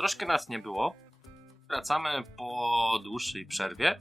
troszkę nas nie było. Wracamy po dłuższej przerwie.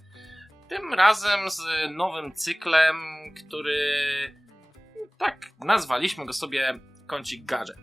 Tym razem z nowym cyklem, który tak nazwaliśmy go sobie kącik gadżet.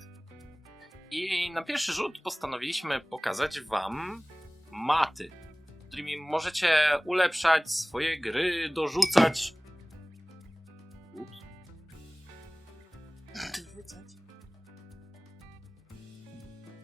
I na pierwszy rzut postanowiliśmy pokazać Wam maty, którymi możecie ulepszać swoje gry, dorzucać. Ups.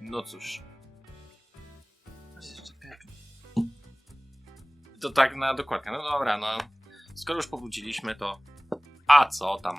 No cóż, to tak na dokładkę. No dobra, no. Skoro już powróciliśmy, to. A co tam?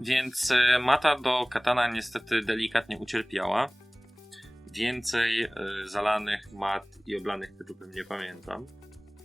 Więc e, mata do katana niestety delikatnie ucierpiała. Więcej e, zalanych mat i oblanych ketchupem nie pamiętam.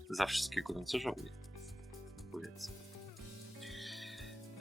Za wszystkiego gorąco żałuję. Powiedzmy.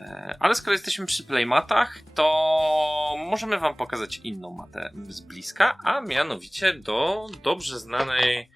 E, Ale skoro jesteśmy przy playmatach, to możemy wam pokazać inną matę z bliska, a mianowicie do dobrze znanej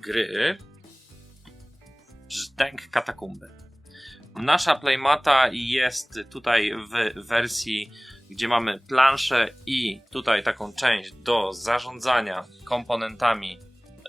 gry Brzdęk Katakumby. Nasza playmata jest tutaj w wersji, gdzie mamy planszę i tutaj taką część do zarządzania komponentami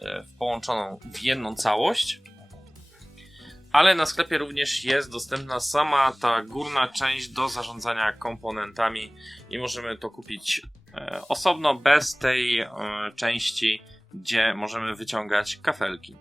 e, połączoną w jedną całość ale na sklepie również jest dostępna sama ta górna część do zarządzania komponentami i możemy to kupić e, osobno bez tej e, części, gdzie możemy wyciągać kafelki.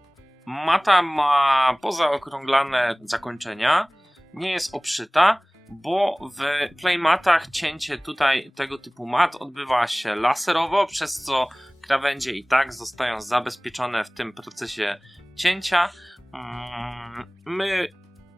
Mata ma pozaokrąglane zakończenia, nie jest obszyta, bo w playmatach cięcie tutaj tego typu mat odbywa się laserowo, przez co krawędzie i tak zostają zabezpieczone w tym procesie cięcia. Mm, My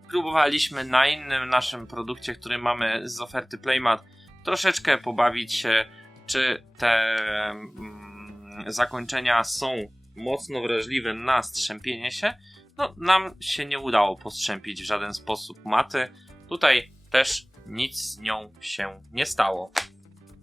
próbowaliśmy na innym naszym produkcie, który mamy z oferty Playmat, troszeczkę pobawić się, czy te mm, zakończenia są mocno wrażliwe na strzępienie się. No, nam się nie udało postrzępić w żaden sposób maty. Tutaj też nic z nią się nie stało.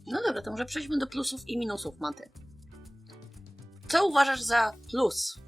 No dobra, to może przejdźmy do plusów i minusów maty. Co uważasz za plus?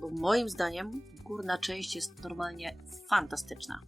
Bo moim zdaniem górna część jest normalnie fantastyczna.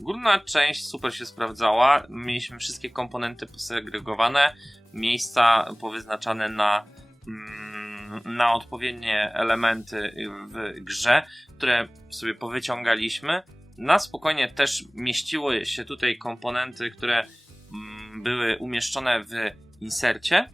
Górna część super się sprawdzała. Mieliśmy wszystkie komponenty posegregowane, miejsca powyznaczane na, mm, na odpowiednie elementy w grze, które sobie powyciągaliśmy. Na spokojnie też mieściły się tutaj komponenty, które mm, były umieszczone w insercie,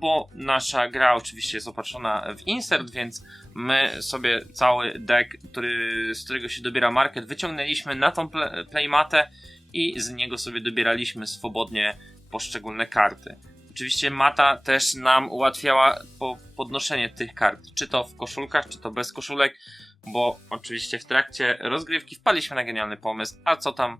bo nasza gra oczywiście jest opatrzona w insert, więc my sobie cały deck, który, z którego się dobiera market, wyciągnęliśmy na tą playmatę i z niego sobie dobieraliśmy swobodnie poszczególne karty. Oczywiście mata też nam ułatwiała po podnoszenie tych kart, czy to w koszulkach, czy to bez koszulek, bo oczywiście w trakcie rozgrywki wpadliśmy na genialny pomysł, a co tam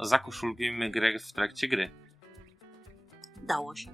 zakoszulkujmy grę w trakcie gry. Dało się.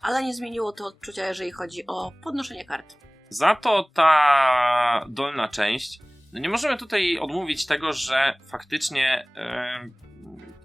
Ale nie zmieniło to odczucia, jeżeli chodzi o podnoszenie kart. Za to ta dolna część, no nie możemy tutaj odmówić tego, że faktycznie e,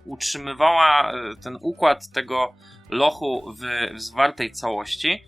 utrzymywała e, ten układ tego lochu w, w zwartej całości,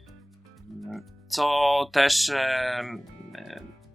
co też e,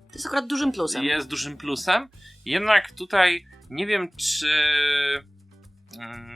To jest akurat dużym plusem. jest dużym plusem. Jednak tutaj nie wiem, czy. mm,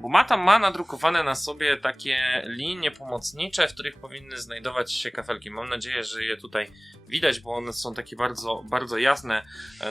Bo Mata ma nadrukowane na sobie takie linie pomocnicze, w których powinny znajdować się kafelki. Mam nadzieję, że je tutaj widać, bo one są takie bardzo, bardzo jasne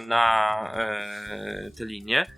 na e, te linie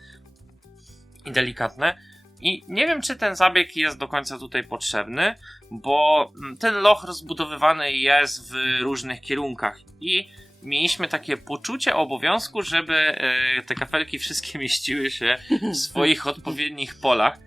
i delikatne. I nie wiem, czy ten zabieg jest do końca tutaj potrzebny, bo mm, ten loch rozbudowywany jest w różnych kierunkach i mieliśmy takie poczucie obowiązku, żeby e, te kafelki wszystkie mieściły się w swoich odpowiednich polach.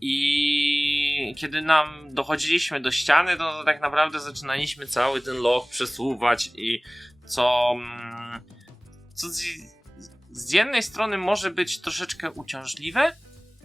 I kiedy nam dochodziliśmy do ściany, to tak naprawdę zaczynaliśmy cały ten loch przesuwać i co, mm, co z, z jednej strony może być troszeczkę uciążliwe,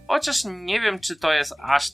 chociaż nie wiem, czy to jest aż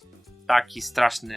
taki straszny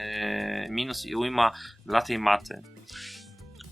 minus i ujma dla tej maty.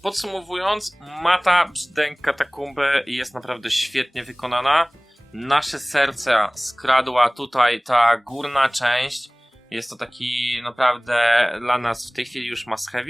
Podsumowując, mata brzdęk katakumby jest naprawdę świetnie wykonana. Nasze serca skradła tutaj ta górna część. Jest to taki naprawdę dla nas w tej chwili już must have.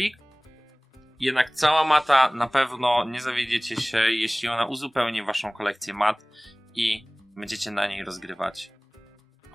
jednak cała mata na pewno nie zawiedziecie się, jeśli ona uzupełni waszą kolekcję mat i będziecie na niej rozgrywać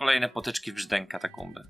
kolejne potyczki w brzdęka takumby.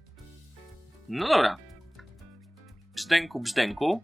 No dobra. Brzdęku, brzdęku.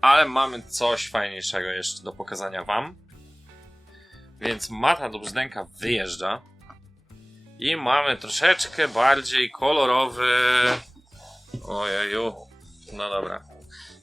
Ale mamy coś fajniejszego jeszcze do pokazania wam. Więc mata do brzdęka wyjeżdża. I mamy troszeczkę bardziej kolorowy. Ojeju. No dobra.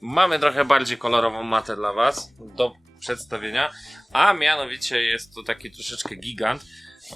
Mamy trochę bardziej kolorową matę dla Was do przedstawienia. A mianowicie jest to taki troszeczkę gigant.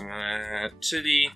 Eee, czyli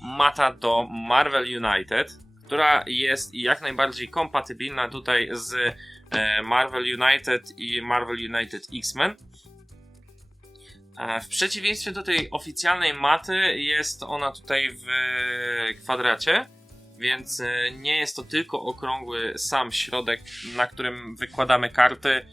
mata do Marvel United, która jest jak najbardziej kompatybilna tutaj z e, Marvel United i Marvel United X-Men. E, w przeciwieństwie do tej oficjalnej maty jest ona tutaj w kwadracie, więc e, nie jest to tylko okrągły sam środek, na którym wykładamy karty,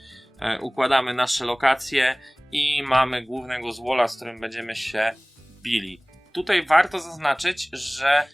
układamy nasze lokacje i mamy głównego złola, z którym będziemy się bili tutaj warto zaznaczyć, że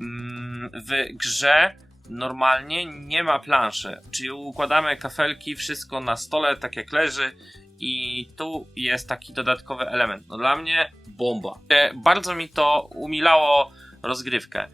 mm, w grze normalnie nie ma planszy. Czyli układamy kafelki, wszystko na stole, tak jak leży. I tu jest taki dodatkowy element. No dla mnie bomba. E, bardzo mi to umilało rozgrywkę.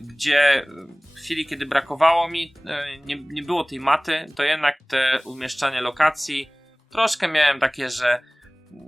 Gdzie w chwili, kiedy brakowało mi, e, nie, nie było tej maty, to jednak te umieszczanie lokacji troszkę miałem takie, że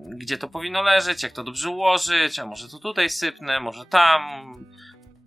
gdzie to powinno leżeć, jak to dobrze ułożyć, a może to tutaj sypnę, może tam.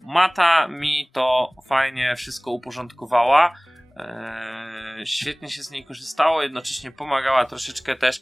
Mata mi to fajnie wszystko uporządkowała. Eee, świetnie się z niej korzystało, jednocześnie pomagała troszeczkę też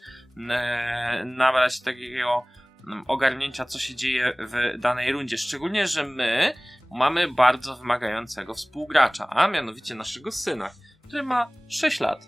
e, nabrać takiego mm, ogarnięcia, co się dzieje w danej rundzie. Szczególnie, że my mamy bardzo wymagającego współgracza, a mianowicie naszego syna, który ma 6 lat.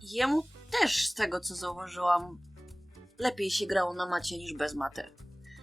Jemu też z tego co zauważyłam, lepiej się grało na macie niż bez maty.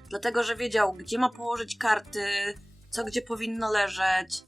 Dlatego, że wiedział, gdzie ma położyć karty, co gdzie powinno leżeć.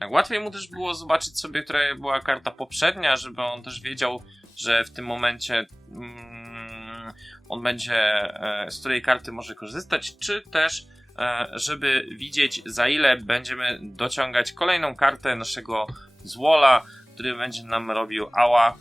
Tak, łatwiej mu też było zobaczyć sobie, która była karta poprzednia, żeby on też wiedział, że w tym momencie mm, on będzie, e, z której karty może korzystać, czy też e, żeby widzieć za ile będziemy dociągać kolejną kartę naszego złola, który będzie nam robił ała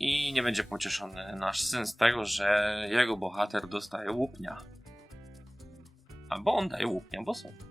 i nie będzie pocieszony nasz syn z tego, że jego bohater dostaje łupnia. Albo on daje łupnia są.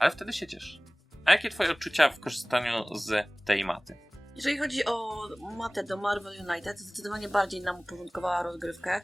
Ale wtedy się cieszy. A jakie twoje odczucia w korzystaniu z tej maty? Jeżeli chodzi o matę do Marvel United, zdecydowanie bardziej nam uporządkowała rozgrywkę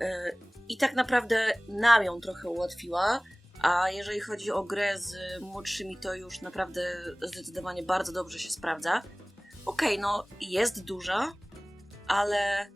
yy, i tak naprawdę nam ją trochę ułatwiła, a jeżeli chodzi o grę z młodszymi, to już naprawdę zdecydowanie bardzo dobrze się sprawdza okej, okay, no jest duża, ale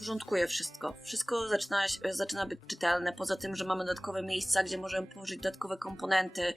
porządkuje wszystko. Wszystko zaczyna, zaczyna być czytelne, poza tym, że mamy dodatkowe miejsca, gdzie możemy położyć dodatkowe komponenty.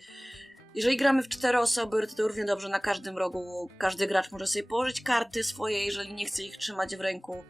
Jeżeli gramy w cztery osoby, to równie dobrze na każdym rogu każdy gracz może sobie położyć karty swoje, jeżeli nie chce ich trzymać w ręku.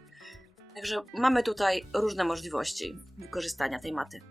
Także mamy tutaj różne możliwości wykorzystania tej maty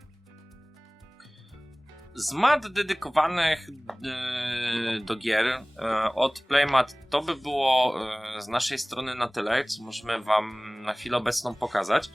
z mat dedykowanych yy, do gier yy, od Playmat to by było yy, z naszej strony na tyle, co możemy Wam na chwilę obecną pokazać.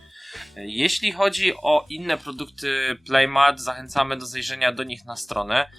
Jeśli chodzi o inne produkty Playmat, zachęcamy do zajrzenia do nich na stronę.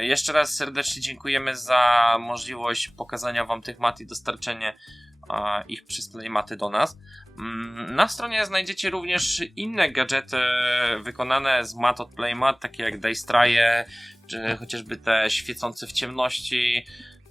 Jeszcze raz serdecznie dziękujemy za możliwość pokazania Wam tych mat i dostarczenie ich przez Playmaty do nas. Mm, na stronie znajdziecie również inne gadżety wykonane z mat od Playmat, takie jak Daystraje, czy chociażby te świecące w ciemności.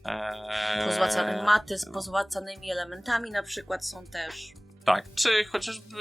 Eee... Pozłacane maty z pozłacanymi elementami na przykład są też. Tak, czy chociażby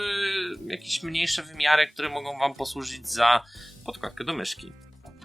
jakieś mniejsze wymiary, które mogą Wam posłużyć za podkładkę do myszki.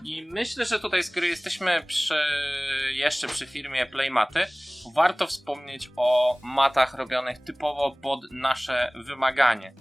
I myślę, że tutaj, skoro jesteśmy przy, jeszcze przy firmie Playmaty, warto wspomnieć o matach robionych typowo pod nasze wymaganie.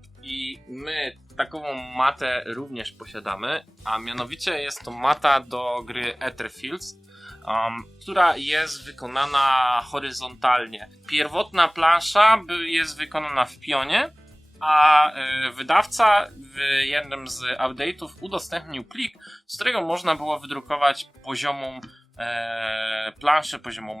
I my takową matę również posiadamy, a mianowicie jest to mata do gry Etherfields, um, która jest wykonana horyzontalnie. Pierwotna plansza jest wykonana w pionie, a y, wydawca w jednym z update'ów udostępnił plik, z którego można było wydrukować poziomą e, planszę, poziomą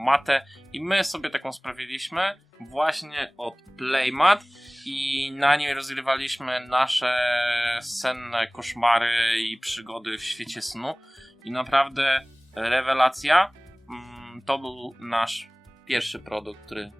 matę i my sobie taką sprawiliśmy właśnie od Playmat i na niej rozgrywaliśmy nasze senne koszmary i przygody w świecie snu i naprawdę rewelacja. Mm, To był nasz pierwszy produkt, który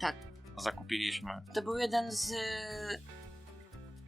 Tak. zakupiliśmy. To był jeden z.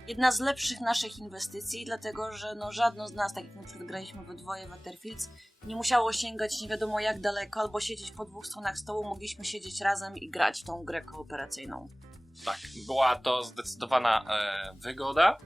Jedna z lepszych naszych inwestycji, dlatego że no, żadno z nas, tak jak na przykład graliśmy we dwoje w Etherfields, nie musiało sięgać nie wiadomo jak daleko, albo siedzieć po dwóch stronach stołu, mogliśmy siedzieć razem i grać w tą grę kooperacyjną. Tak, była to zdecydowana e, wygoda.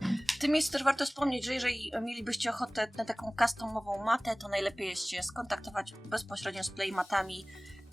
Tym miejscu też warto wspomnieć, że jeżeli mielibyście ochotę na taką customową matę, to najlepiej jest się skontaktować bezpośrednio z playmatami,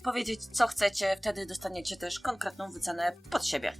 powiedzieć co chcecie, wtedy dostaniecie też konkretną wycenę pod siebie.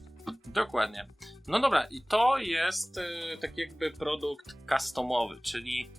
Dokładnie. No dobra, i to jest e, taki jakby produkt customowy, czyli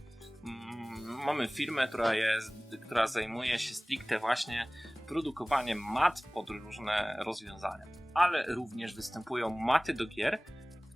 mm, mamy firmę, która, jest, która zajmuje się stricte właśnie produkowaniem mat pod różne rozwiązania. Ale również występują maty do gier,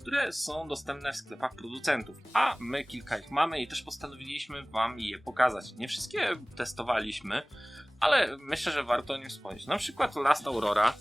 które są dostępne w sklepach producentów. A my kilka ich mamy i też postanowiliśmy Wam je pokazać. Nie wszystkie testowaliśmy, ale myślę, że warto o nim wspomnieć. Na przykład Last Aurora.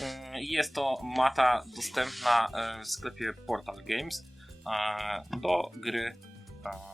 Mm, Jest to mata dostępna e, w sklepie Portal Games e, do gry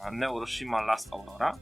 e, Neuroshima Last Aurora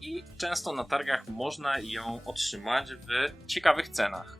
i często na targach można ją otrzymać w ciekawych cenach.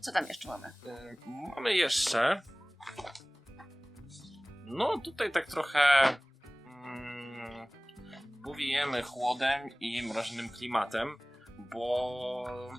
Co tam jeszcze mamy? Mamy jeszcze. No, tutaj tak trochę. Mm, chłodem i mroźnym klimatem, bo.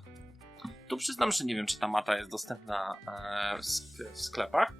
Tu przyznam, że nie wiem, czy ta mata jest dostępna e, w sk- w sklepach,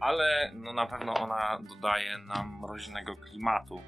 ale no na pewno ona dodaje nam mroźnego klimatu.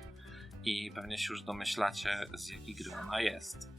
I pewnie się już domyślacie, z jakiej gry ona jest.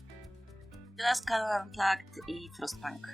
Color Unplugged i Frostpunk.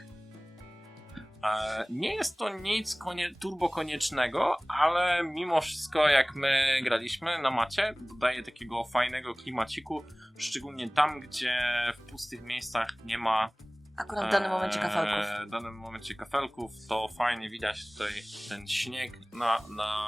E, Nie jest to nic konie, turbo koniecznego, ale mimo wszystko, jak my graliśmy na macie, dodaje takiego fajnego klimaciku, szczególnie tam, gdzie w pustych miejscach nie ma Akurat w danym momencie e, kafelków. W danym momencie kafelków, to fajnie widać tutaj ten śnieg na, na,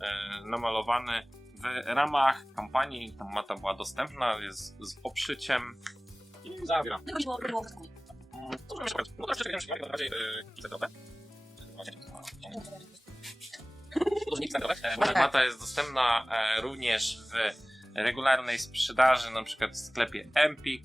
e, namalowany w ramach kampanii. Ta mata była dostępna, jest z obszyciem i zawiera. Nie chodziło o było wyskuj. To możemy szukać. No tak, czekaj, czekaj, bardziej yy, Mata jest dostępna e, również w regularnej sprzedaży, na przykład w sklepie Empik.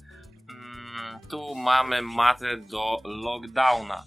Mm, tu mamy matę do lockdowna.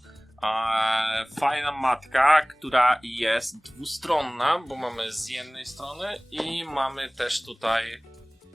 Fajna matka, która jest dwustronna, bo mamy z jednej strony i mamy też tutaj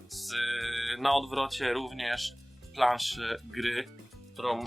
z, na odwrocie również planszy gry, którą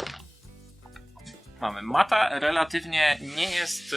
mamy. Mata relatywnie nie jest y,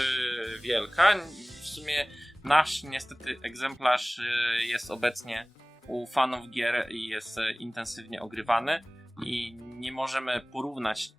wielka. W sumie nasz niestety egzemplarz y, jest obecnie u fanów gier i jest y, intensywnie ogrywany i nie możemy porównać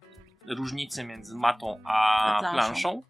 różnicy między matą a planszą. planszą.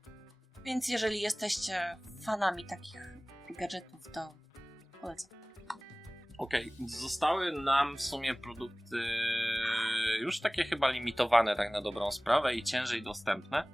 Więc jeżeli jesteście fanami takich gadżetów, to polecam. Okej, zostały nam w sumie produkty już takie chyba limitowane tak na dobrą sprawę i ciężej dostępne.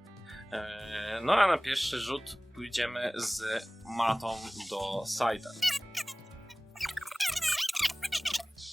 E, No a na pierwszy rzut pójdziemy z matą do sajta.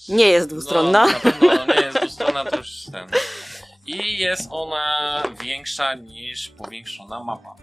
Nie jest No, na pewno nie jest dwustronna, to już ten. I jest ona większa niż powiększona mapa.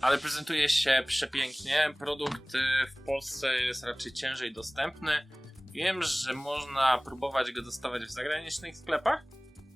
Ale prezentuje się przepięknie. Produkt y, w Polsce jest raczej ciężej dostępny. Wiem, że można próbować go dostawać w zagranicznych sklepach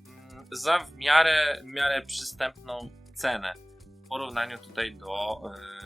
mm, za w miarę, w miarę przystępną cenę w porównaniu tutaj do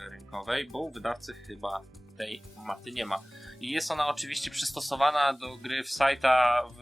y, rynkowej, bo u wydawcy chyba tej maty nie ma. I jest ona oczywiście przystosowana do gry w sajta w,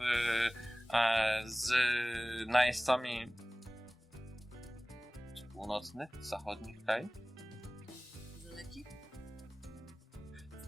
e, z najeźdźcami północnych, zachodnich krajów.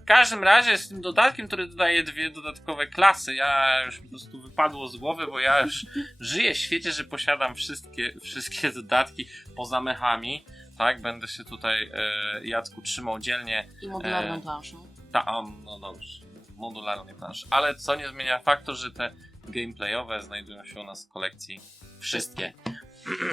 Każdym razie z tym dodatkiem, który dodaje dwie dodatkowe klasy, ja już po prostu wypadło z głowy, bo ja już żyję w świecie, że posiadam wszystkie, wszystkie dodatki poza mechami. Tak, będę się tutaj e, Jacku trzymał dzielnie I modularną E, planszą. ta, a, no dobrze, modularnej planszy. Ale co nie zmienia faktu, że te gameplayowe znajdują się u nas w kolekcji wszystkie.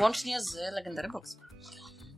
Łącznie z Legendary Box.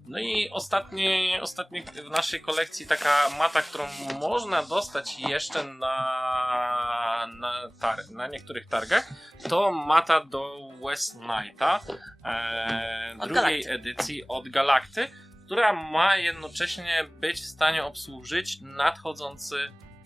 No i ostatni, ostatni w naszej kolekcji taka mata, którą można dostać jeszcze na, na, tar- na niektórych targach, to mata do West Knighta e, drugiej Galakty. edycji od Galakty, która ma jednocześnie być w stanie obsłużyć nadchodzący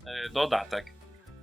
e, dodatek.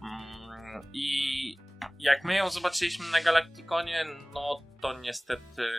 Mm, I jak my ją zobaczyliśmy na Galacticonie, no to niestety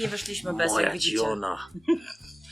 Nie wyszliśmy bez, Moja jak widzicie. Ciona.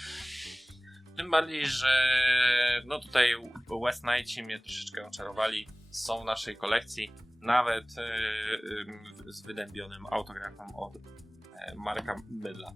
Tym bardziej, że no tutaj West Knighti mnie troszeczkę oczarowali. Są w naszej kolekcji. Nawet e, e, z wydębionym autografem od e, Marka Bydla.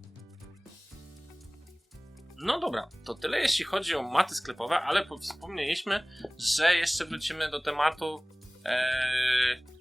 No dobra, to tyle jeśli chodzi o maty sklepowe, ale po- wspomnieliśmy, że jeszcze wrócimy do tematu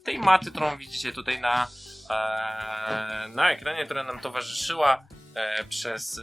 tej maty, którą widzicie tutaj na, e, na ekranie, która nam towarzyszyła e, przez e,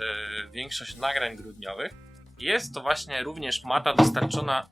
większość nagrań grudniowych. Jest to właśnie również mata dostarczona.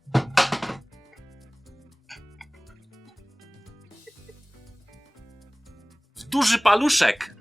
w duży paluszek!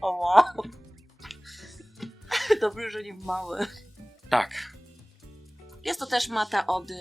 O wow. Dobrze, że nie w mały. Tak. Jest to też mata od y,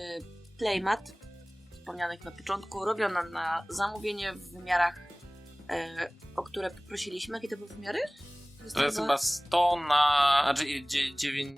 Playmat, wspomnianych na początku, robiona na zamówienie w wymiarach, e, o które poprosiliśmy. Jakie to były wymiary? To jest chyba 100 na. Znaczy, dzie, dziewię-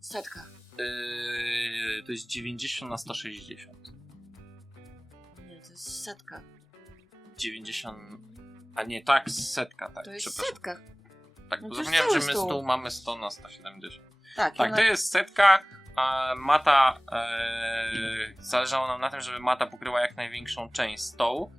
Setka. yy, to jest 90 na 160. Nie, to jest setka. 90. A nie, tak, setka, tak. To jest setka. Tak, No bo zapomniałem, że my stół. mamy 100 na 170. Tak, Tak, ona- to jest setka. A mata. E, zależało nam na tym, żeby mata pokryła jak największą część stołu.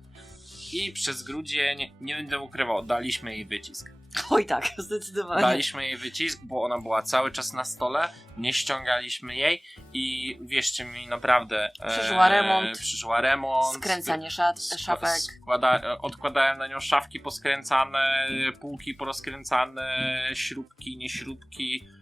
I przez grudzień, nie będę ukrywał, daliśmy jej wycisk. Oj tak, zdecydowanie. Daliśmy jej wycisk, bo ona była cały czas na stole, nie ściągaliśmy jej i uwierzcie mi, naprawdę. e, Przeżyła remont. Przeżyła remont. Skręcanie szat, szafek. Składa, odkładałem na nią szafki poskręcane, półki porozkręcane, śrubki, nie śrubki. e,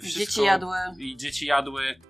Wszystko, Dzieci jadły. I dzieci jadły.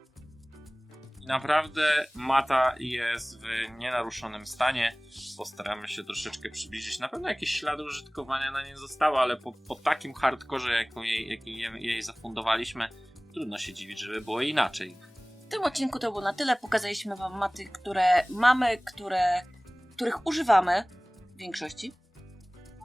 I naprawdę mata jest w nienaruszonym stanie. Postaramy się troszeczkę przybliżyć. Na pewno jakieś ślady użytkowania na nie zostały, ale po, po takim hardkorze, jaką jej, jaki jej, jej zafundowaliśmy, trudno się dziwić, żeby było inaczej. W tym odcinku to było na tyle. Pokazaliśmy Wam maty, które mamy, które, których używamy w większości,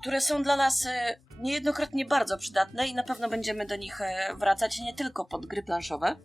które są dla nas e, niejednokrotnie bardzo przydatne i na pewno będziemy do nich e, wracać nie tylko pod gry planszowe,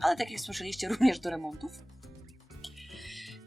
ale tak jak słyszeliście, również do remontów.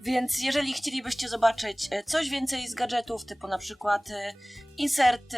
Więc jeżeli chcielibyście zobaczyć e, coś więcej z gadżetów, typu na przykład e, inserty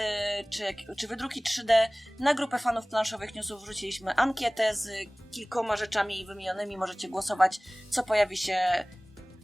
czy, czy wydruki 3D, na grupę fanów planszowych newsów wrzuciliśmy ankietę z kilkoma rzeczami wymienionymi. Możecie głosować, co pojawi się,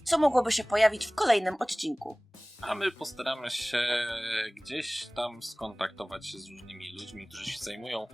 co mogłoby się pojawić w kolejnym odcinku. A my postaramy się gdzieś tam skontaktować się z różnymi ludźmi, którzy się zajmują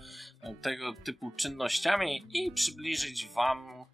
tego typu czynnościami i przybliżyć Wam,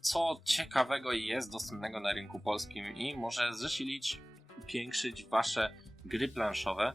co ciekawego jest dostępnego na rynku polskim i może zasilić, upiększyć Wasze gry planszowe.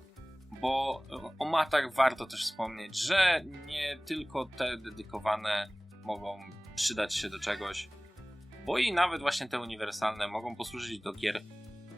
Bo o matach warto też wspomnieć, że nie tylko te dedykowane mogą przydać się do czegoś, bo i nawet właśnie te uniwersalne mogą posłużyć do gier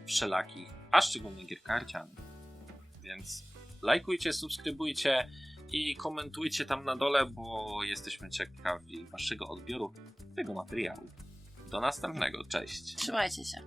wszelakich, a szczególnie gier karcianych. Więc lajkujcie, subskrybujcie i komentujcie tam na dole, bo jesteśmy ciekawi waszego odbioru tego materiału. Do następnego, cześć! Trzymajcie się.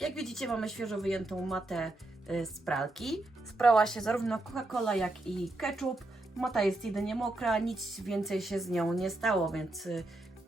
Jak widzicie, mamy świeżo wyjętą matę y, z pralki. Sprała się zarówno Coca-Cola, jak i ketchup. Mata jest jedynie mokra, nic więcej się z nią nie stało, więc y,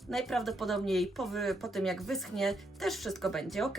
najprawdopodobniej po, wy, po tym jak wyschnie, też wszystko będzie ok.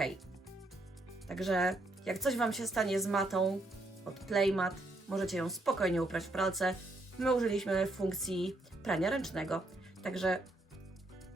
Także jak coś Wam się stanie z matą od Playmat, możecie ją spokojnie uprać w pralce. My użyliśmy funkcji prania ręcznego. Także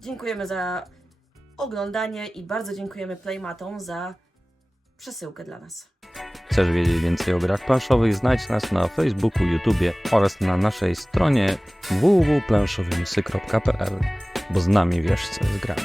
dziękujemy za oglądanie i bardzo dziękujemy Playmatom za przesyłkę dla nas. Chcesz wiedzieć więcej o grach planszowych? Znajdź nas na Facebooku, YouTubie oraz na naszej stronie www.planszowymsy.pl, bo z nami wiesz co jest grami.